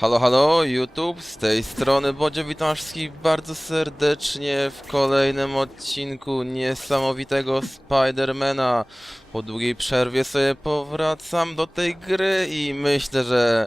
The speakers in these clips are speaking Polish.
Halo, halo, YouTube, z tej strony Bodzio, witam wszystkich bardzo serdecznie w kolejnym odcinku niesamowitego Spidermana. Po długiej przerwie sobie powracam do tej gry i myślę, że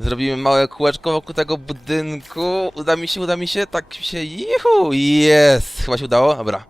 zrobimy małe kółeczko wokół tego budynku. Uda mi się, uda mi się, tak się, juhu, jest, chyba się udało, dobra.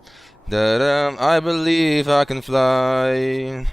I believe I can fly.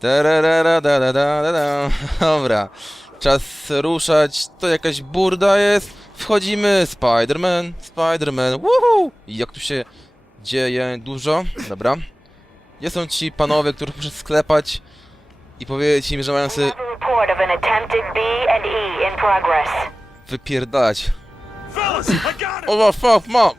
Tararara-da-da-da-da-da. Dobra. Czas ruszać. To jakaś burda jest. Wchodzimy. Spider-Man. Spider-Man. Woohoo! I jak tu się dzieje dużo. Dobra. Gdzie są ci panowie, których muszę sklepać i powiedzieć im, że mają sobie E in progress. wypierdalać. Fellas, I got it! O, fuck, ma!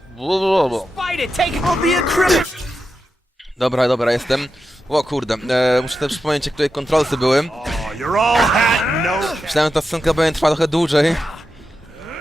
Dobra, dobra, jestem. O kurde, e, muszę też przypomnieć, jak tutaj kontrolsy były. You're all hat and no Myślałem, że ta scenka będzie trwała trochę dłużej.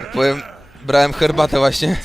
Jak powiem, brałem herbatę właśnie.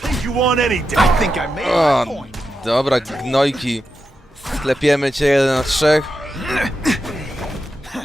O, dobra, gnojki. Sklepiemy cię jeden na trzech.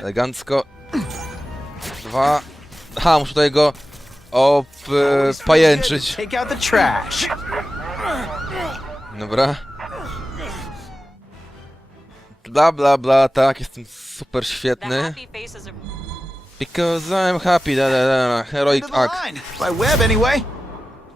Elegancko. Dwa. Aha, muszę tutaj go opajęczyć. Take out the trash. Dobra. Bla bla bla, tak, jestem super świetny. Because I'm happy, da da da, heroic act. By web anyway.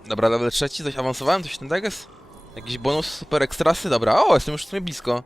Dobra, level trzeci, coś awansowałem, coś ten jest? Jakiś bonus, super ekstrasy? Dobra, o, jestem już w sumie blisko.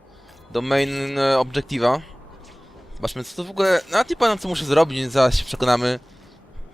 Do main e, objectiva. Zobaczmy, co to w ogóle... Nawet nie pamiętam, co muszę zrobić, więc zaraz się przekonamy.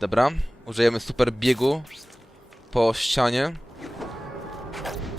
Dobra, użyjemy super biegu po ścianie.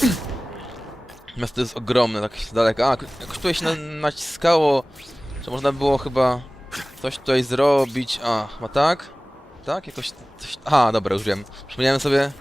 Miasto jest ogromne, tak z daleka. A, jakoś tutaj się na, naciskało, że można było chyba coś tutaj zrobić. A, chyba tak? Tak? Jakoś coś... Aha, dobra, już wiem. Przypomniałem sobie...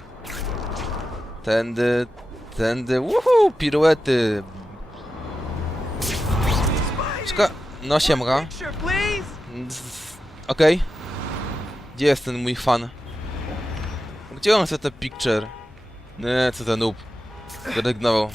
Tędy... Tędy... Uhu, piruety! Czeka... No siemka. Okej. Gdzie jest ten mój fan? Gdzie on sobie te picture? Nie, co ten noob. Zrezygnował.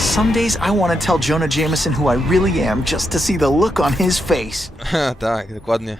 Some days I want to tell Jonah Jameson who I really am just to see the look on his face. tak, dokładnie.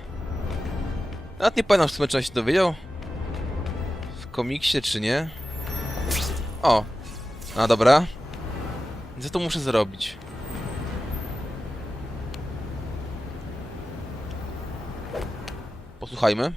Nawet nie pamiętam, w sumie czy on się dowiedział. W komiksie, czy nie? O! A, dobra. Co to muszę zrobić? Posłuchajmy.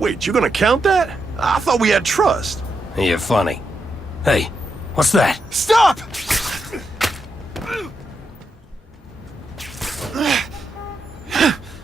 Wait, you're gonna count that? I thought we had trust. You're funny. Hey, what's that? Stop!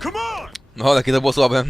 Come on! No, takie to było słabe.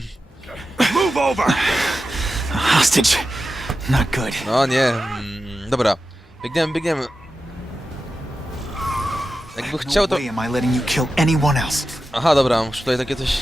Move over! Hostage. Not good. No nie. Mm, dobra. Biegniemy, biegniemy. Jakby chciał No to... way am I letting you kill anyone else. Aha, dobra, muszę tutaj takie coś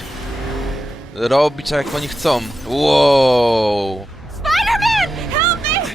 robić, jak oni chcą. Wow. Spider-Man! Help me!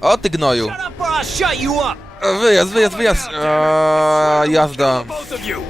O ty gnoju. Shut up or I'll shut you up! E, Wyjazd, wyjazd, wyjazd. Eee, jazda. Both of you!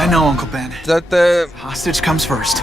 I know, Uncle Ben. Te, te, Hostage comes first.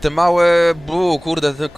te małe... Bu, kurde, te,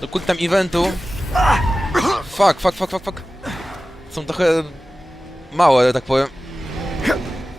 to kult tam eventu. Fuck, fuck, fuck, fuck, fuck. Są trochę małe, tak powiem.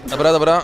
Dobra, dobra.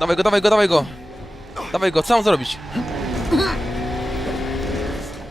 Dawaj go, dawaj go, dawaj go. Dawaj go, co mam zrobić?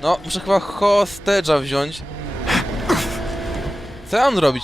No, muszę chyba hostage'a wziąć. Co ja mam zrobić?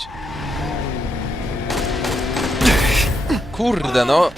Kurde, no.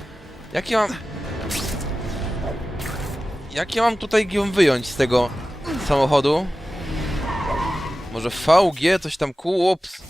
Jak ja mam... Jak ja mam tutaj ją wyjąć z tego samochodu? Może VG, coś tam Q, ups.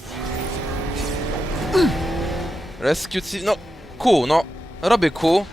Rescue, ci- no Q, no. Robię Q.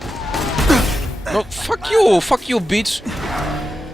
No fuck you, fuck you bitch.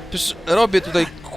Przecież robię tutaj Q.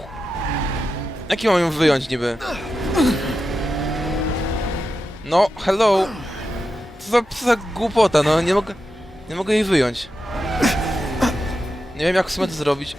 Jak ja mam ją wyjąć niby? No, hello. Za, co za głupota, no nie mogę... Nie mogę jej wyjąć. Nie wiem jak w sumie to zrobić.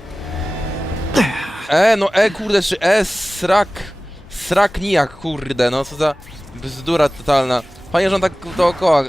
E, no e, kurde, czy e, srak. Srak nijak, kurde, no co za bzdura totalna. Panie, że tak dookoła.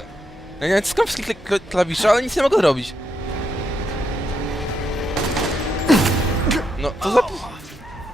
Ja nie naciskam wszystkie kla- kla- klawisze, ale nic nie mogę zrobić. No, co za...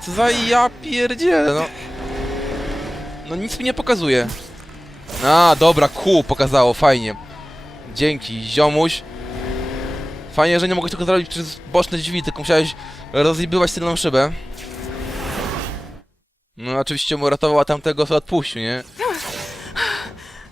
Co za ja pierdzielę, no. No nic mi nie pokazuje. A, dobra, Q pokazało, fajnie. Dzięki, ziomuś. Fajnie, że nie mogłeś tego zrobić przez boczne drzwi, tylko musiałeś rozjebywać tylną szybę. No oczywiście mu uratowała tamtego, co odpuścił, nie?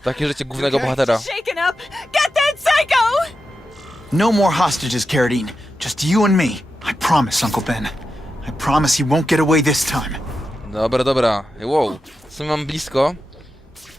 Takie życie głównego bohatera. No more hostages, Carradine. Just you and me. I promise, Uncle Ben. I promise he won't get away this time. Dobra, dobra. Wow. W sumie mam blisko.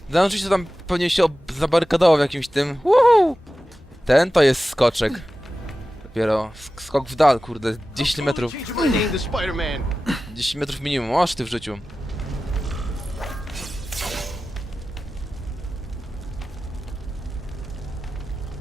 No oczywiście tam pewnie się zabarykadował w jakimś tym. Woohoo! Ten to jest skoczek. Dopiero sk- skok w dal, kurde. 10 metrów. Change my name to Spider-Man. 10 metrów minimum. Aż ty w życiu.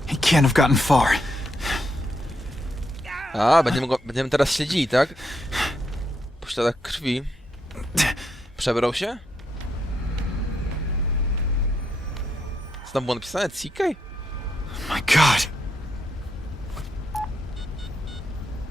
He can't have gotten far. A, będziemy, go, będziemy teraz śledzili, tak? Po śladach krwi. Przebrał się? Tam było napisane? CK? My God.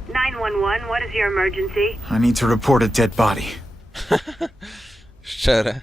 911, what is your emergency? I need to report a dead body. Szczere.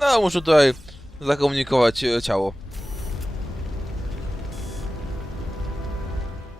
No, muszę tutaj zakomunikować e, ciało.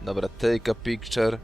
Dobra, take a picture.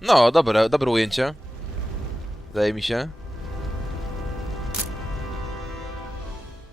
No, dobre, dobre ujęcie. Wydaje mi się.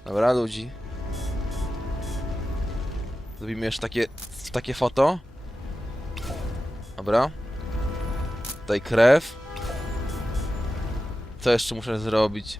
Dobra, ludzi. Zrobimy jeszcze takie, takie foto. Dobra. Tutaj krew. Co jeszcze muszę zrobić?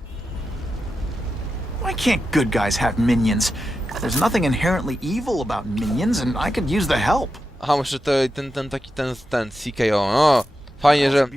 Why can't good guys have minions? There's nothing inherently evil about minions, and I could use the help. Aha, muszę to, ten, ten taki, ten, ten CKO, no. Fajnie, że,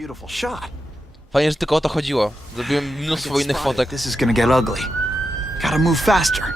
fajnie, że tylko o to chodziło. Zrobiłem mnóstwo innych fotek. This is gonna get ugly. Gotta move faster.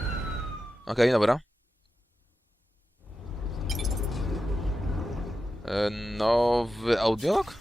Okay, Okej, dobra. E, nowy audiolog?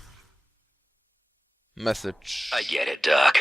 Message. I get it, Doc.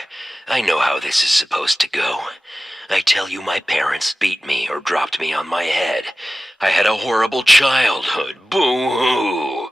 I know how this is supposed to go. I tell you, my parents beat me or dropped me on my head. I had a horrible childhood. Boo hoo!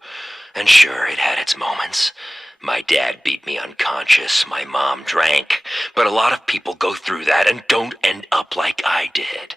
And sure, it had its moments. My dad beat me unconscious, my mom drank, but a lot of people go through that and don't end up like I did.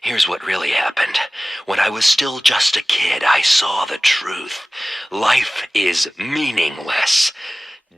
Here's what really happened. When I was still just a kid, I saw the truth. Life is meaningless.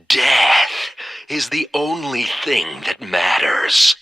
Death is the only thing that matters.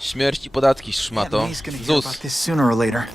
Śmierć i podatki, Yeah, szmato. May's gonna hear about ZUS. this sooner or later.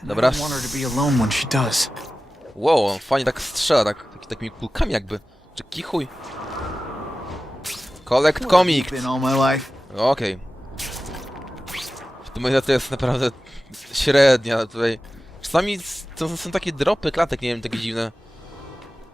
And I Dobra. Wow, on fajnie tak strzela, tak, tak, takimi kulkami jakby. Czy kichuj? Collect comic. Okej. W tym momencie to jest naprawdę średnia tutaj. Czasami to są takie dropy klatek, nie wiem, takie dziwne.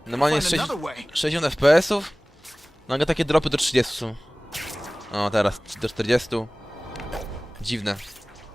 Normalnie Find 6, another way. 60 FPS-ów, nagle takie dropy do 30 są. O, teraz do 40. Dziwne.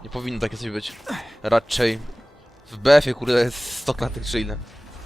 Nie powinno takie coś być. Raczej. W BF-ie kurde jest 100 klatek czy ile.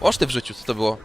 Oż ty w życiu, co to było?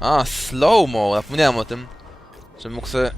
A, slow-mo, zapomniałem o tym. Żebym mógł sobie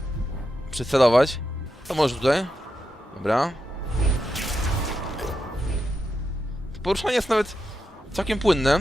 przycelować. To może tutaj. Dobra. To poruszanie jest nawet całkiem płynne.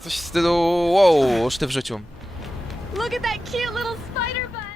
Coś w stylu wow, szty w życiu.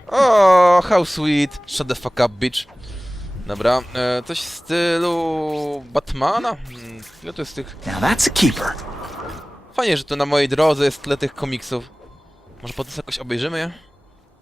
O, how sweet. Shut the fuck up, bitch. Dobra, e, coś w stylu Batmana? Hmm, ile to jest tych... Now that's a keeper. Fajnie, że tu na mojej drodze jest tyle tych komiksów. Może potem jakoś obejrzymy je?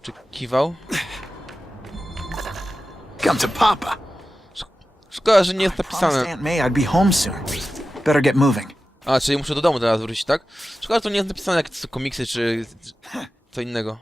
Czy kiwał? Come to Papa. Szkoda, że nie jest napisane. Aunt May I'd be home soon. Better get moving. A, czyli muszę do domu teraz wrócić, tak? Szkoda, że tu nie jest napisane jakie to są komiksy, czy czy co innego.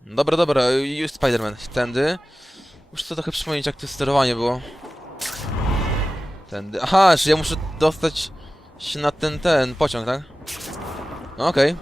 Dobra, dobra, już Spider-Man. Tędy. Muszę sobie trochę przypomnieć, jak to sterowanie było. Tędy. Aha, czy ja muszę dostać się na ten, ten pociąg, tak? No, okej.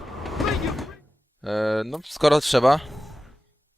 E, No, skoro trzeba.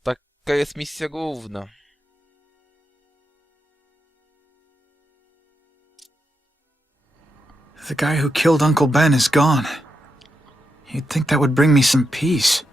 Taka jest misja główna. The guy who killed Uncle Ben is gone. You'd think that would bring me some peace.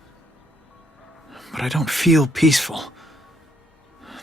But I don't feel peaceful.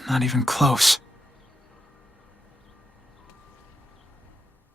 Not even close.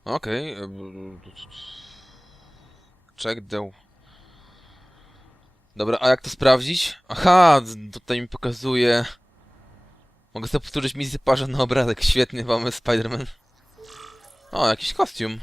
Okej. e, Check the... Dobra, a jak to sprawdzić? Aha, tutaj mi pokazuje... Mogę sobie powtórzyć misję parze na obrazek. Świetnie, mamy Spider-Man. O, jakiś kostium.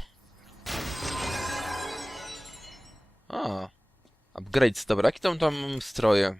Upgrades, dobra, jakie tam tam stroje?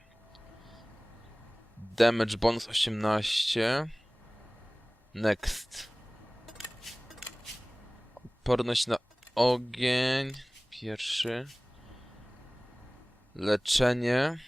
Damage bonus 18. Next. Odporność na ogień. Pierwszy. Leczenie.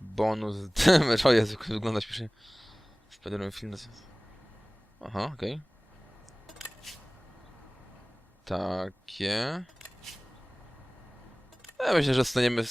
Bonus damage. O Jezu, wygląda śmiesznie. Spider-Man film. Aha, okej. Takie. Ja myślę, że staniemy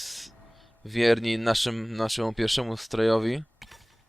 wierni naszym, naszemu pierwszemu strojowi.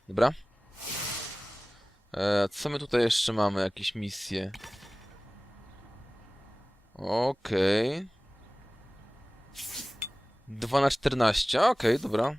Dobra. E, co my tutaj jeszcze mamy? Jakieś misje. Okej. 2 na 14, okej, dobra.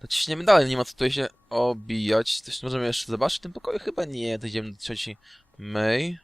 To ciśniemy dalej, nie ma co tutaj się obijać. Coś możemy jeszcze zobaczyć w tym pokoju? Chyba nie, to idziemy do cioci May.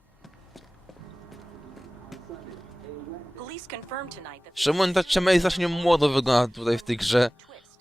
Mówiąc, ta May strasznie młodo wygląda tutaj w tej grze.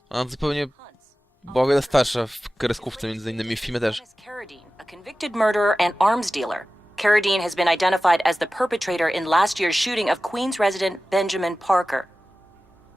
Ona zupełnie była wiele starsza w kreskówce, między innymi w filmie też. Dennis Carradine, a convicted murderer and arms dealer. Carradine has been identified as the perpetrator in last year's shooting of Queens resident Benjamin Parker.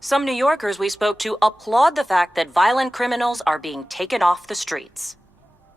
Some New Yorkers we spoke to applaud the fact that violent criminals are being taken off the streets.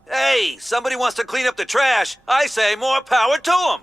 Hey, somebody wants to clean up the trash. I say more power to them.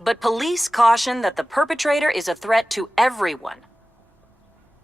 But police caution that the perpetrator is a threat to everyone.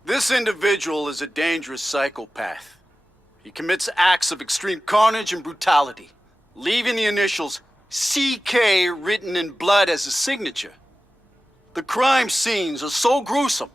This individual is a dangerous psychopath. He commits acts of extreme carnage and brutality, leaving the initials CK written in blood as a signature. The crime scenes are so gruesome,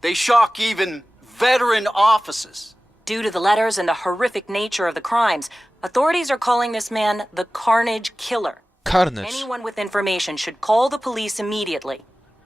they shock even veteran officers. Due to the letters and the horrific nature of the crimes, authorities are calling this man the Carnage Killer. Carnage. Anyone with information should call the police immediately.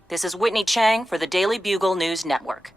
This is Whitney Chang for the Daily Bugle News Network.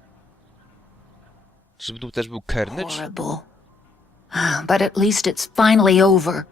Żeby tu też był Carnage? Horrible. But at least it's finally over.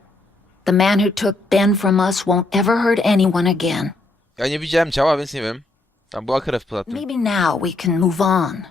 The man who took Ben from us won't ever hurt anyone again. Ja nie widziałem ciała, więc nie wiem. Tam była krew poza tym. Maybe now we can move on.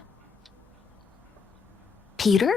Peter?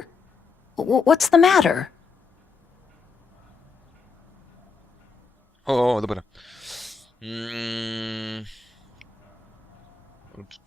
W- what's the matter? O, o dobra. Mm.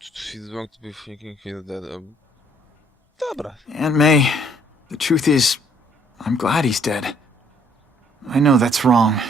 She's wrong to be thinking he's dead. Um, Dobra. Aunt May, the truth is, I'm glad he's dead. I know that's wrong.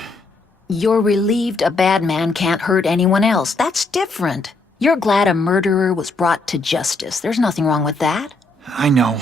You're relieved a bad man can't hurt anyone else. That's different. You're glad a murderer was brought to justice. There's nothing wrong with that. I know.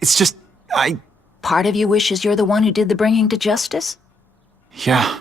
It's just, I. Part of you wishes you're the one who did the bringing to justice? Yeah.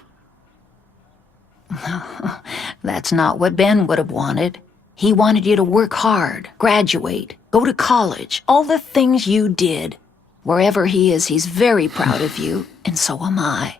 That's not what Ben would have wanted. He wanted you to work hard, graduate, go to college, all the things you did. Wherever he is, he's very proud of you, and so am I.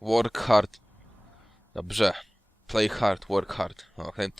Work hard. Dobrze. Play hard, work hard. Okej.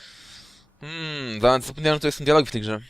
Hmm, za- zapomniałem, że to jest dialog w tej grze.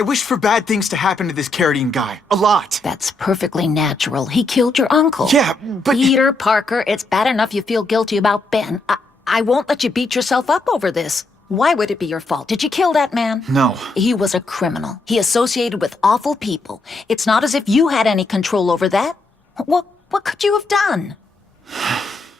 I wish for bad things to happen to this Carradine guy. A lot. That's perfectly natural. He killed your uncle. Yeah, but. Peter Parker, it's bad enough you feel guilty about Ben. I, I won't let you beat yourself up over this. Why would it be your fault? Did you kill that man? No. He was a criminal. He associated with awful people. It's not as if you had any control over that. What what could you have done?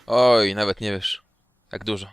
Oj, nawet nie wiesz. Jak dużo.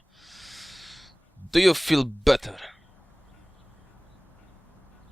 Do you feel better?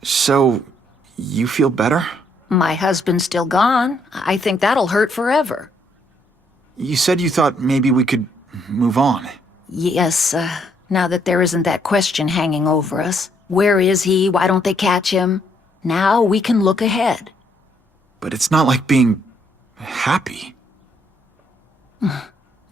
So, you feel better? My husband's still gone. I think that'll hurt forever. You said you thought maybe we could move on. Yes, uh, now that there isn't that question hanging over us. Where is he? Why don't they catch him? Now we can look ahead. But it's not like being happy.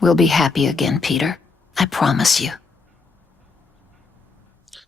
We'll be happy again, Peter. I promise you.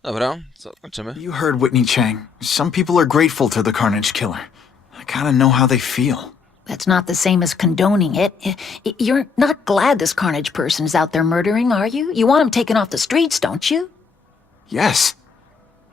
Dobra, co, kończymy. You heard Whitney Chang. Some people are grateful to the Carnage Killer. I kinda know how they feel. That's not the same as condoning it. I- I- You're not glad this carnage person is out there murdering, are you? You want him taken off the streets, don't you? Yes.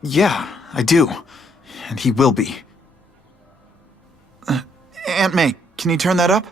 Yeah, I do. And he will be. Uh, Aunt May, can you turn that up?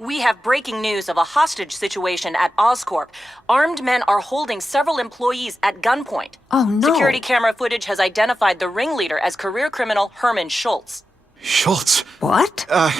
We have breaking news of a hostage situation at Oscorp. Armed men are holding several employees at gunpoint. Oh, no. Security camera footage has identified the ringleader as career criminal Herman Schultz. Schultz. What? Uh,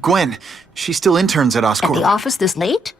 Gwen. She still interns at Oscorp. At Oscorp. the office this late?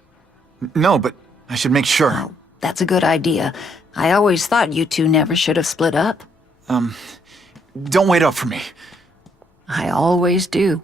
no, but I should make sure. That's a good idea. I always thought you two never should have split up. Um, don't wait up for me. I always do.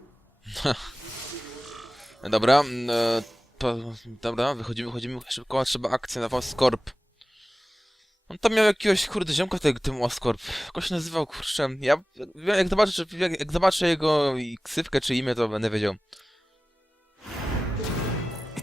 Dobra, mm, e, to, dobra, wychodzimy, wychodzimy szybko, a trzeba akcję na Oscorp. On tam miał jakiegoś, kurde, ziomka tego, tym Oscorp. Jak się nazywał, kurczę, ja, jak zobaczę, jak, jak zobaczę jego ksywkę czy imię, to będę wiedział.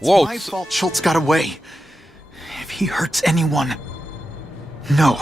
Whoa, my fault Schultz got away. If he hurts anyone. No,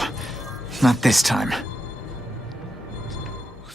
not this time.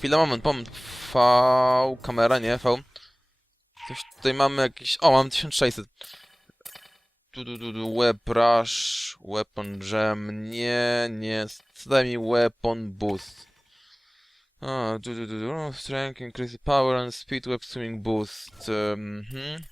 Chwila, moment, moment. V, kamera, nie, V. Coś tutaj mamy jakieś, o, mam 1600. Tu, tu, tu, tu, web rush, weapon jam, nie, nie, daj mi weapon boost. A, tu, tu, tu, tu, strength, increase power and speed, web swimming boost. Mhm.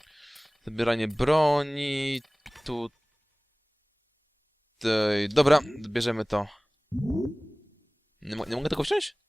Zabieranie broni, tu... Tutaj, dobra, bierzemy to. Nie, nie mogę tego wziąć?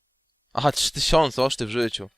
Aha, 3000, oż ty w życiu.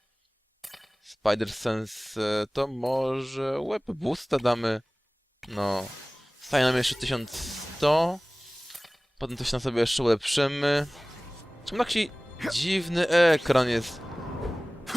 Spider Sense, e, to może web boosta damy. No. Staje nam jeszcze 1100. Potem coś na sobie jeszcze ulepszymy. Czemu taki dziwny ekran jest?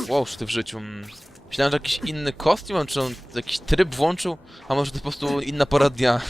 Wow, ty w życiu. Myślałem, że jakiś inny kostium mam, czy on jakiś tryb włączył, a może to po prostu inna pora dnia.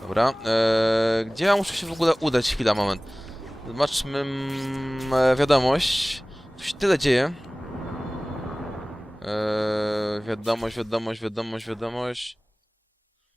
Dobra, eee, gdzie ja muszę się w ogóle udać? Chwila, moment. Zobaczmy mm, e, wiadomość. Tu się tyle dzieje. Eee, wiadomość, wiadomość, wiadomość, wiadomość.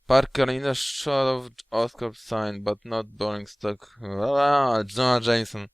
Parker in a shot of Oscar sign, but not boring stock. Ah, Jonah Jameson.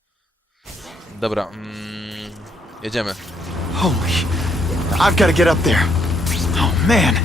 Dobra, mm, jedziemy. Holy, I've got to get up there. Oh man,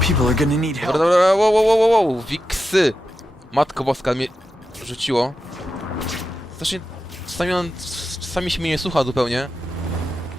people are gonna need Dobra, help. dobra, wow, wow, wow, wow, wow, wiksy! Matko boska mnie rzuciło. Znaczy, czasami on, czasami się mnie nie słucha zupełnie.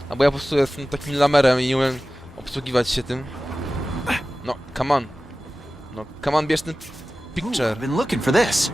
Albo ja po prostu jestem takim lamerem i nie umiem obsługiwać się tym. No, come on. No, come on, bierz ten I've picture. been looking for this.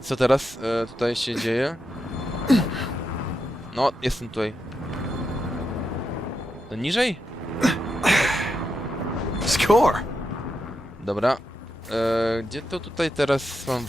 Co teraz e, tutaj się dzieje? No, jestem tutaj. To niżej? Score. Dobra. E, gdzie to tutaj teraz mam?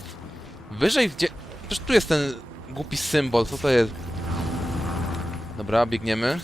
Wyżej? Gdzie? Przecież tu jest ten głupi symbol, co to jest? Dobra, biegniemy.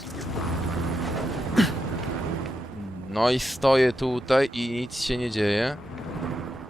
No i stoję tutaj i nic się nie dzieje.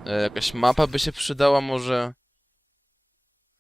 E, jakaś mapa by się przydała może?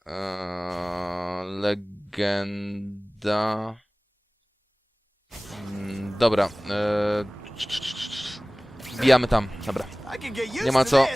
E, legenda... Mm, Dobra. E, Wbijamy tam, dobra. Nie ma co.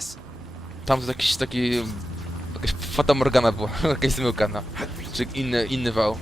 Tam to jakiś taki... Jakaś Fata Morgana była, jakaś zmyłka, no. Czy inny, inny wał.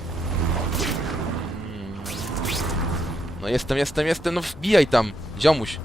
Mm. No jestem, jestem, jestem, no wbijaj tam, ziomuś.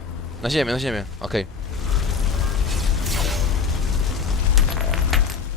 Na ziemię, na ziemię, okej.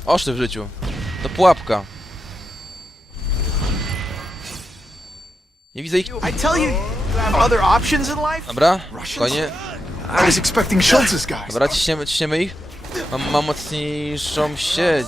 Oż ty w życiu. To pułapka. Nie widzę ich. I tell you, you have other options in life. Dobra, spokojnie. I was expecting Schultz's guys. Dobra, ciśniemy, ciśniemy ich. Mam, mam mocniejszą sieć.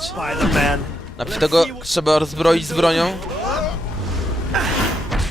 Najpierw tego trzeba rozbroić z bronią.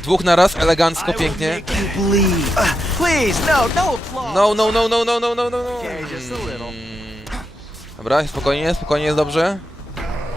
Dwóch na raz, elegancko, pięknie. No, no, no, no, no, no, no, no. Hmm. Dobra, spokojnie, spokojnie, jest dobrze.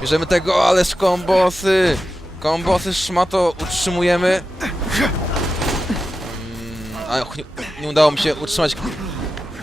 Bierzemy tego, ależ kombosy! Kombosy szmato utrzymujemy. Hmm. Nie, nie udało mi się utrzymać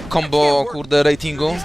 combo, kurde, ratingu.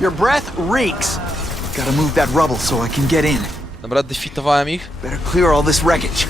Your breath reeks. Gotta move that rubble so I can get in. Dobra, defeatowałem ich. Better clear all this wreckage.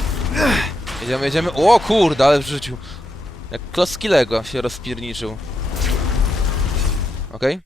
Jedziemy, jedziemy. O kurde, ale w życiu. Jak klocki Lego się rozpierniczył. Okej. Okay.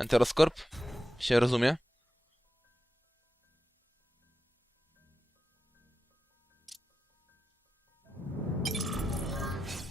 Enteroscorp. Się rozumie.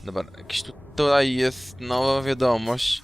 Dobra, jakiś tu, tutaj jest nowa wiadomość.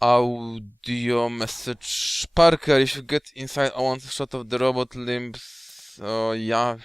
Audio message. Parker, if you get inside, I want a shot of the robot limbs. O ja...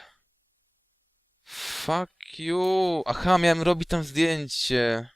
Fuck you. Aha, miałem robić tam zdjęcie.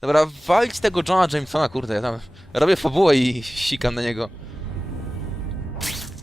Dobra, walić tego Johna Jamesona, kurde, ja tam robię fabułę i sikam na niego.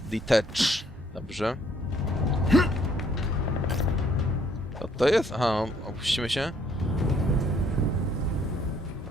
Detach. Dobrze. Co to jest? Aha, opuścimy się.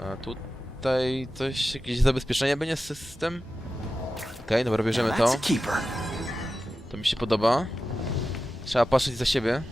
A tutaj coś, jakieś zabezpieczenie będzie system? Okej, dobra, bierzemy to. A. To mi się podoba. Trzeba patrzeć za siebie.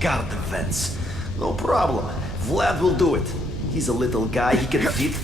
Guard the vents. No problem. Vlad will do it. He's a little guy, he can fit.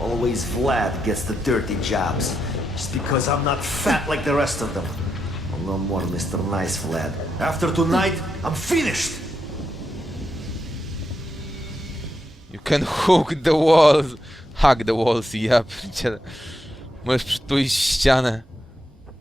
Always Vlad gets the dirty jobs. Just because I'm not fat like the rest of them. No more Mr. Nice Vlad. After tonight, I'm finished! You can hook the walls. Hack the walls, ja pierdzielę. Możesz przytulić ścianę.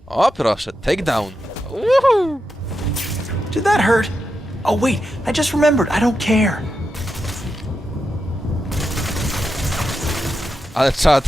O proszę, take down. Woohoo! Did that hurt? Oh, wait, I just remembered. I don't care. Ale czad.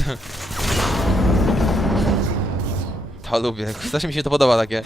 To lubię. Strasznie mi się to podoba takie.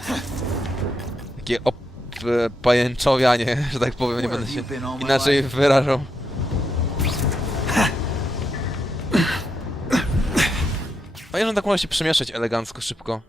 Takie op... e, pajęczowianie, że tak powiem, nie będę się inaczej wyrażał. Fajnie, że tak można się przemieszczać elegancko, szybko.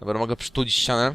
Dobra, mogę przytulić ścianę.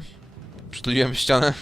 Przytuliłem ścianę.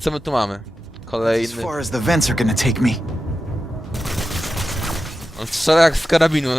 Co my tu mamy? Kolejny... On strzela jak z karabinu.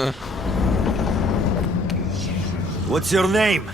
No. What's your name?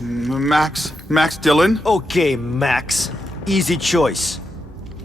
Max, Max Dillon? Okay, Max. Easy choice.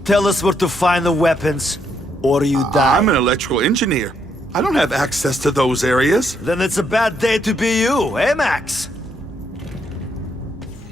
Tell us where to find the weapons, or you die. I'm an electrical engineer. I don't have access to those areas. Then it's a bad day to be you, eh, Max?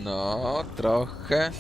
No, trochę.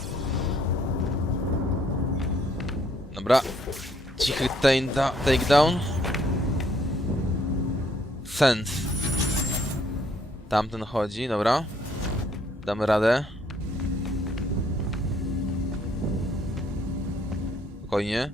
Dobra. Cichy tain- takedown. Sens. Tamten chodzi, dobra. Damy radę. Spokojnie.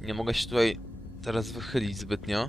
Nie mogę się tutaj teraz wychylić zbytnio.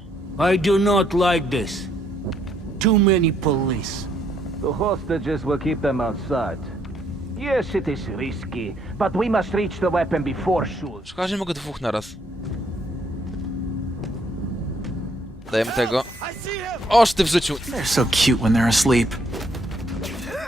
I do not like this. Too many police. The hostages will keep them outside. Yes, it is risky, but we must reach the weapon before shoot. Szkoda, że nie mogę dwóch naraz. Dajemy tego. Oż ty w życiu! They're so cute when they're asleep.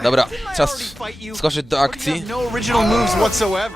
Dobra, czas skoczyć do akcji. No.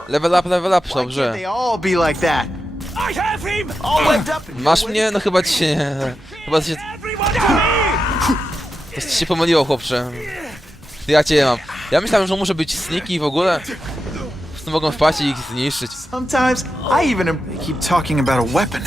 Level up, level up, dobrze. Masz mnie? No chyba ci się nie... Chyba ci się... To ci się pomyliło, chłopcze. Ja cię mam. Ja myślałem, że muszę być sneaky w ogóle. Prostu mogą wpaść i ich zniszczyć. Sometimes I even keep talking about a weapon.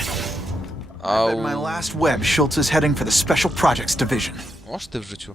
Au. At my last web, Schultz is heading for the Special Projects Division. Oż ty w życiu.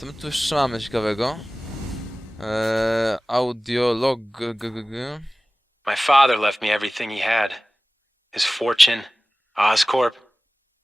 Co my tu jeszcze mamy ciekawego? Eee, audiolog... g- g- g- g. My father left me everything he had his fortune, Oscorp,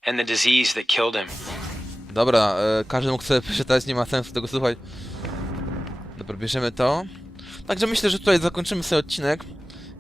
and the disease that killed him. Dobra, e, każdy mógł sobie przeczytać, nie ma sensu tego słuchać. Dobra, bierzemy to. Także myślę, że tutaj zakończymy sobie odcinek.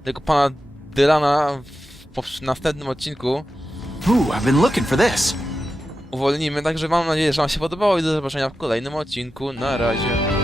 Tego pana Dylana w poprz- następnym odcinku Ooh, I've been looking for this. uwolnimy. Także mam nadzieję, że wam się podobało i do zobaczenia w kolejnym odcinku. Na razie.